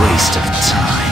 Waste of time.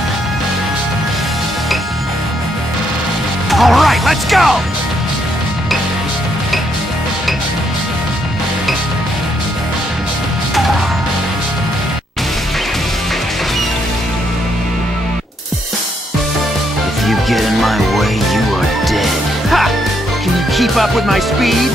All right, let's go! If you get in my way, you are dead. Ha! Can you keep up with my speed?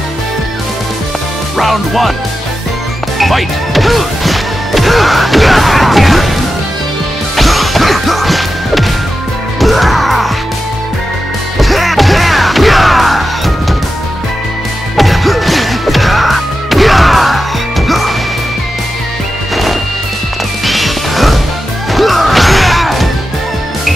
Round one. Fight!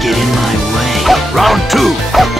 Get in my way. Round two.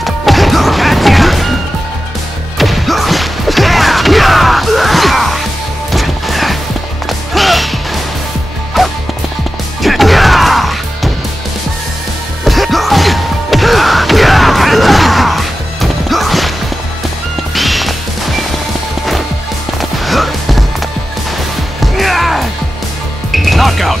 Knockout!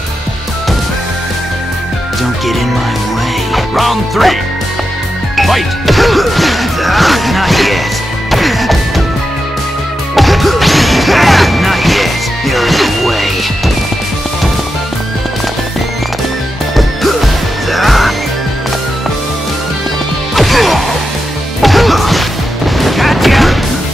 Don't get in my way. Round three. Fight! Not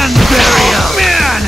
Sand barrier! Man!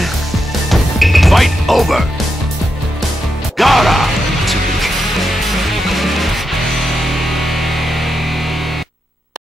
Fight over!